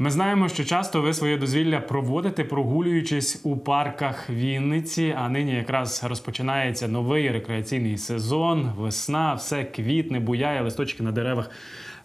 Ми знаємо, що часто ви своє дозвілля проводите, прогулюючись у парках Вінниці. А нині якраз розпочинається новий рекреаційний сезон. Весна, все квітне, буяє, листочки на деревах.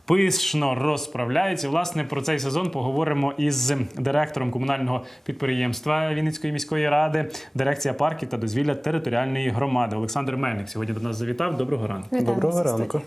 Пишно розправляються. Власне, про цей сезон поговоримо із директором комунального підприємства Вінницької міської ради, дирекція парків та дозвілля територіальної громади. Олександр Мельник сьогодні до нас завітав. Доброго ранку. Вітаємо Доброго ранку.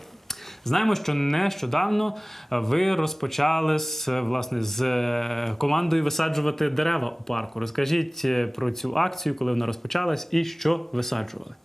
Знаємо, що нещодавно ви розпочали з власне з е, командою висаджувати дерева у парку. Розкажіть е, про цю акцію, коли вона розпочалась, і що висаджували.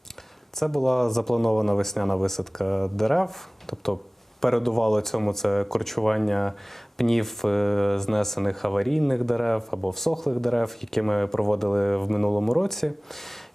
Це була запланована весняна висадка дерев, тобто передувало цьому це корчування пнів е, знесених аварійних дерев або всохлих дерев, які ми проводили в минулому році.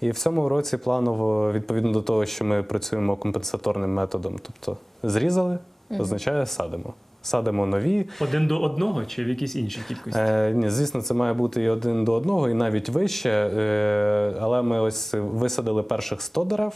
І в цьому році планово, відповідно до того, що ми працюємо компенсаторним методом, тобто зрізали, означає садимо. Садимо нові, Один до одного чи в якійсь іншій кількості? Е, ні, звісно, це має бути і один до одного, і навіть вище. Е, але ми ось висадили перших 100 дерев,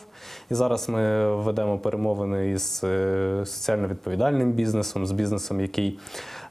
і зараз ми ведемо перемовини із е, соціально відповідальним бізнесом, з бізнесом, який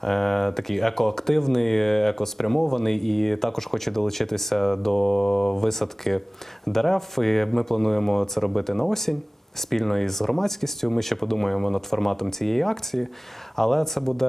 е, такий екоактивний, екоспрямований, і також хоче долучитися до висадки дерев. І ми плануємо це робити на осінь. Спільно із громадськістю. Ми ще подумаємо над форматом цієї акції, але це буде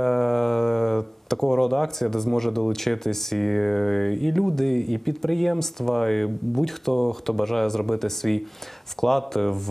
такого роду акція, де зможе долучитись і, і люди, і підприємства, і будь-хто, хто бажає зробити свій вклад в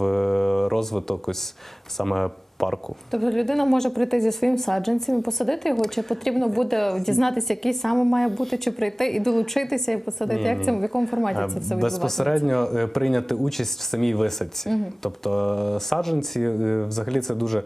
розвиток ось саме парку. Тобто людина може прийти зі своїм саджанцем і посадити його, чи потрібно буде дізнатися, який саме має бути, чи прийти і долучитися і посадити? Як це в якому форматі це все відбувається? Безпосередньо е, прийняти участь в самій висадці. Тобто е, саджанці, е, взагалі це дуже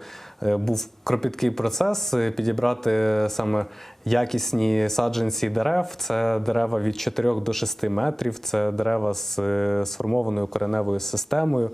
був кропіткий процес підібрати саме якісні саджанці дерев. Це дерева від 4 до 6 метрів, це дерева з сформованою кореневою системою.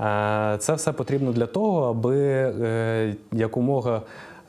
Е, Це все потрібно для того, аби е, якомога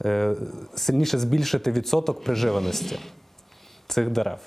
е, сильніше збільшити відсоток приживаності цих дерев.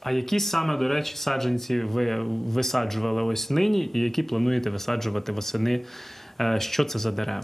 А які саме, до речі, саджанці ви висаджували ось нині, і які плануєте висаджувати восени? Що це за дерева?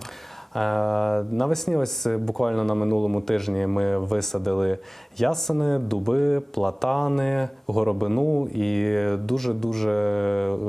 Навесні, ось буквально на минулому тижні, ми висадили ясени, дуби, платани, горобину і дуже дуже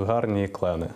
гарні клени.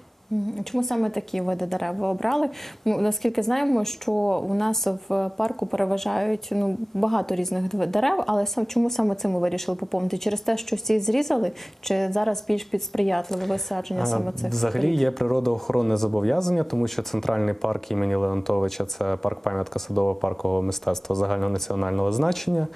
Чому саме такі види дерев ви обрали? Наскільки знаємо, що у нас в парку переважають ну багато різних дерев, але сам чому саме цим ви вирішили поповнити? Через те, що всі зрізали, чи зараз більш підсприятливе висадження Е, саме цих Взагалі є природоохоронне зобов'язання, тому що центральний парк імені Леонтовича це парк пам'ятка садово-паркового мистецтва загальнонаціонального значення.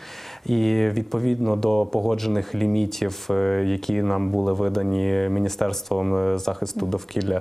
І відповідно до погоджених лімітів, е, які нам були видані Міністерством е, захисту довкілля.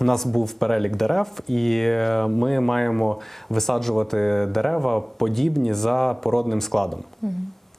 У нас був перелік дерев, і е, ми маємо висаджувати дерева подібні за породним складом.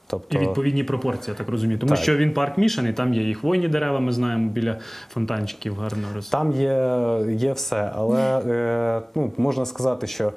Тобто, І відповідні пропорції, я так розумію. Тому Так. що він парк мішаний, там є і хвойні дерева, ми знаємо, біля фонтанчиків гарно роз... Там є, є все, але е, ну, можна сказати, що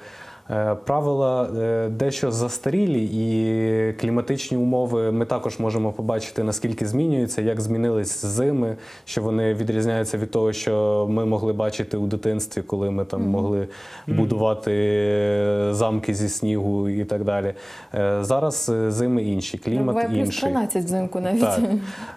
правила е, дещо застарілі, і кліматичні умови ми також можемо побачити, наскільки змінюються, як змінились зими, що вони відрізняються від того, що ми могли бачити у дитинстві, коли ми там могли будувати е, замки зі снігу і так далі. Е, зараз е, зими інші, клімат Буває плюс 13 взимку навіть. Так.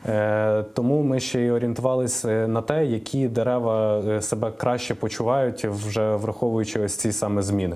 Е, тому ми ще й орієнтувалися на те, які дерева е, себе краще почувають, вже враховуючи ось ці саме зміни.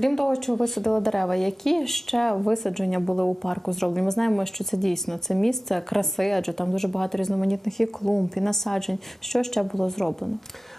Крім того, що ви висадили дерева, які ще висадження були у парку зроблені? Ми знаємо, що це дійсно це місце краси, адже там дуже багато різноманітних і клумб, і насаджень. Що ще було зроблено?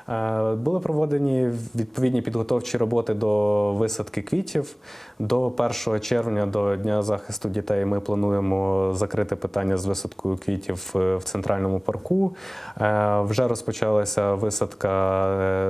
Е, Були проведені відповідні підготовчі роботи до висадки квітів. До 1 червня, до Дня захисту дітей, ми плануємо закрити питання з висадкою квітів е, в центральному парку. Е, Вже розпочалася висадка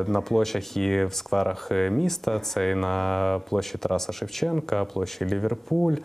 на площах і в скверах міста. Це і на площі Тараса Шевченка, площі Ліверпуль,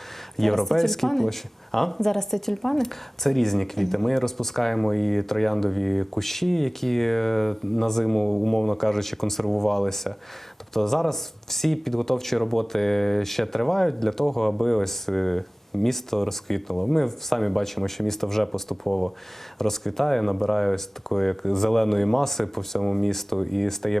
Європейській тюльпани? площі. А? Зараз це тюльпани. Це різні квіти. Ми розпускаємо і трояндові кущі, які е, на зиму, умовно кажучи, консервувалися. Тобто зараз всі підготовчі роботи ще тривають для того, аби ось е, місто розквітнуло. Ми самі бачимо, що місто вже поступово розквітає, набирає ось такої як зеленої маси по всьому місту і стає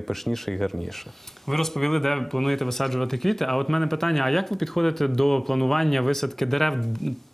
пишніше і гарніше. Ви розповіли, де плануєте висаджувати квіти. А от мене питання: а як ви підходите до планування висадки дерев?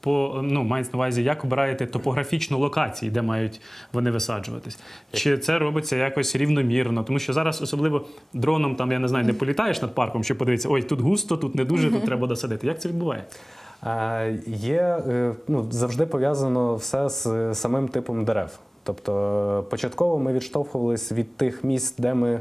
По ну мається на увазі, як обираєте топографічну локацію, де мають вони висаджуватись? Чи це робиться якось рівномірно? Тому що зараз особливо дроном там я не знаю, не політаєш над парком, щоб подивитися, ой, тут густо, тут не дуже, тут треба досадити. Як це відбувається? Е, Є е, ну, завжди пов'язано все з самим типом дерев. Тобто е, початково ми відштовхувалися від тих місць, де ми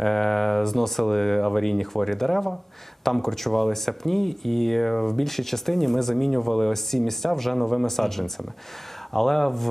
е, зносили аварійні хворі дерева, там корчувалися пні, і в більшій частині ми замінювали ось ці місця вже новими саджанцями. Але в,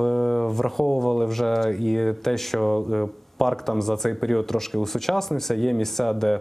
враховували вже і те, що парк там за цей період трошки усучаснився, є місця, де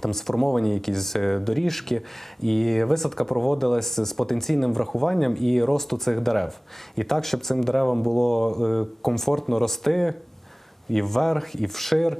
там сформовані якісь е, доріжки, і висадка проводилась з потенційним врахуванням і росту цих дерев. І так, щоб цим деревам було е, комфортно рости і вверх, і вшир,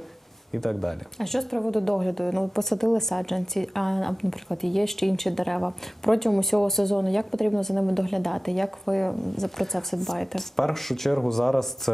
і так далі. А що з приводу догляду? Ну, посадили саджанці, а наприклад, є ще інші дерева. Протягом усього сезону як потрібно за ними доглядати? Як ви за про це все дбаєте? В першу чергу зараз це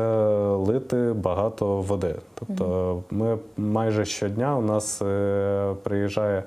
лити багато води. Тобто ми майже щодня у нас е, приїжджає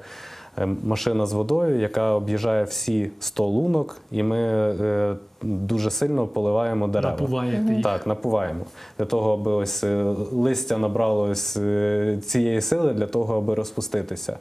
машина з водою, яка об'їжджає всі 100 лунок, і ми е, дуже сильно поливаємо дерева. Напуваєте їх. Так, напуваємо. Для того, аби ось е, листя набрало ось е, цієї сили для того, аби розпуститися.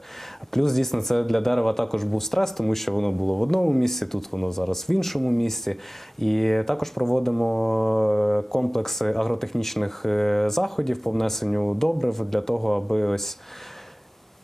Плюс, дійсно, це для дерева також був стрес, тому що воно було в одному місці, тут воно зараз в іншому місці. І також проводимо е, комплекси агротехнічних е, заходів по внесенню добрив для того, аби ось.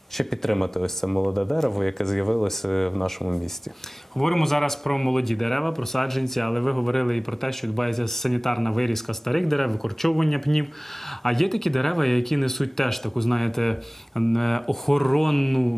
Ще підтримати ось це молоде дерево, яке з'явилося в нашому місті. Говоримо зараз про молоді дерева, про саджанці, але ви говорили і про те, що відбувається санітарна вирізка старих дерев, викорчовування пнів. А є такі дерева, які несуть теж таку, знаєте, е, охоронну,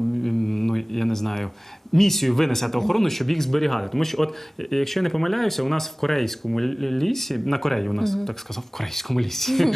ну я не знаю, місію винесати охорону, щоб їх зберігати. Тому що, от, е, якщо я не помиляюся, у нас в корейському лісі, на Кореї у нас так сказав, в корейському лісі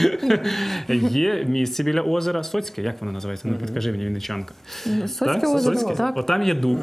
є місце біля озера Соцьке. Як воно називається? Ну, підкажи мені, Вінничанка. Соцьке озеро. От там є дуб,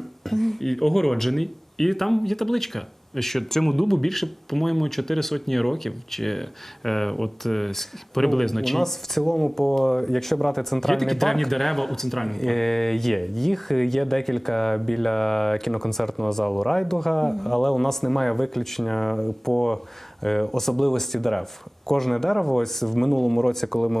і огороджений, і там є табличка. Що цьому дубу більше, по-моєму, чотири сотні років, чи е, от е, приблизно. У чи нас в цілому, по якщо брати є центральний такі парк, древні дерева у центральному парку? Е, Є. Їх є декілька біля кіноконцертного залу Райдуга, але у нас немає виключення по е, особливості дерев. Кожне дерево, ось в минулому році, коли ми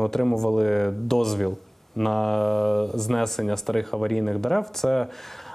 отримували дозвіл на знесення старих аварійних дерев, це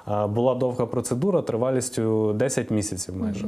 була довга процедура тривалістю 10 місяців майже.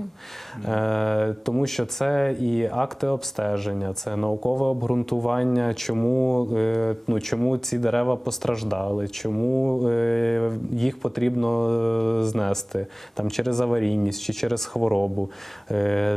Е, тому що це і акти обстеження, це наукове обґрунтування, чому, е, ну, чому ці дерева постраждали, чому е, їх потрібно знести там, через аварійність чи через хворобу.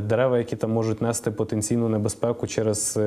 Дерева, які там можуть нести потенційну небезпеку через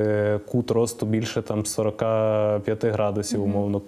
кут росту більше там, 45 градусів, умовно.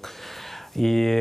І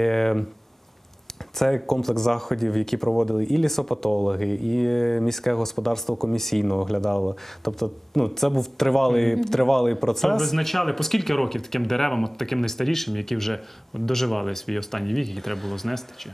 це комплекс заходів, які проводили і лісопатологи, і міське господарство комісійно оглядало. Тобто, ну це був тривалий, тривалий Тобто процес. визначали по скільки років таким деревам, от таким найстарішим, які вже доживали свій останній вік, які треба було знести? Чи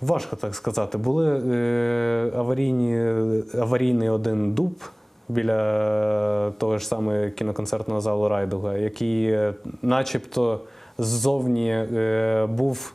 Важко так сказати. Були е, аварійні, аварійний один дуб біля того ж саме кіноконцертного залу Райдуга, який, е, начебто, ззовні е, був.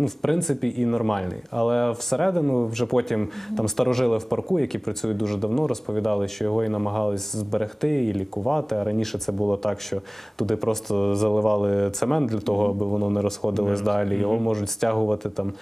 Ну, в принципі, і нормальний. Але всередину вже потім там старожили в парку, які працюють дуже давно, розповідали, що його і намагались зберегти і лікувати. А раніше це було так, що туди просто заливали цемент для того, аби воно не розходилось Не далі. Його можуть стягувати там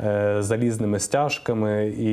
е, залізними стяжками, і...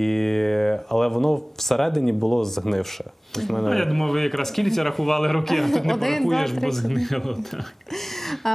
але воно всередині було згнивше. Ну, я думаю, ви якраз кільця рахували роки, а тут не Один, порахуєш, бо згнило. Так.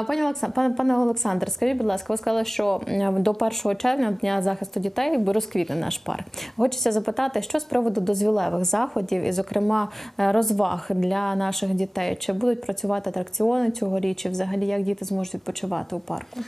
Пані Олександр, пане, пане Олександр, скажіть, будь ласка, ви сказали, що до 1 червня, дня захисту дітей, розквітне наш парк. Хочеться запитати, що з приводу дозвілевих заходів, і, зокрема, е, розваг для наших дітей. Чи будуть працювати атракціони цьогоріч, і взагалі як діти зможуть відпочивати у парку?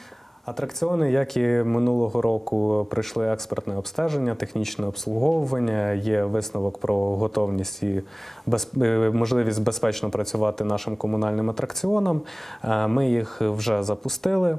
Атракціони, як і минулого року, пройшли експертне обстеження, технічне обслуговування. Є висновок про готовність і без, е, можливість безпечно працювати нашим комунальним атракціонам. Е, Ми їх вже запустили.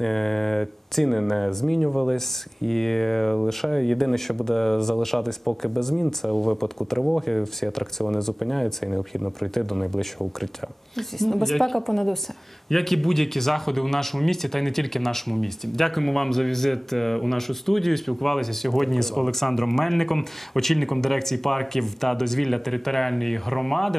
Е, Ціни не змінювались, і лише єдине, що буде залишатись поки без змін, це у випадку тривоги. Всі атракціони зупиняються і необхідно пройти до найближчого укриття. Звісно, Ну, безпека понад усе. як і будь-які заходи у нашому місті, та й не тільки в нашому місті. Дякуємо вам за візит е, у нашу студію. Спілкувалися сьогодні з Олександром Мельником, очільником дирекції парків та дозвілля територіальної громади.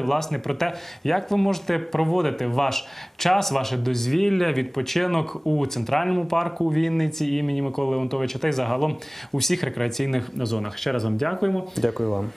Власне про те, як ви можете проводити ваш час, ваше дозвілля, відпочинок у центральному парку у Вінниці імені Миколи Леонтовича та й загалом у всіх рекреаційних зонах. Ще раз вам дякуємо. Дякую вам.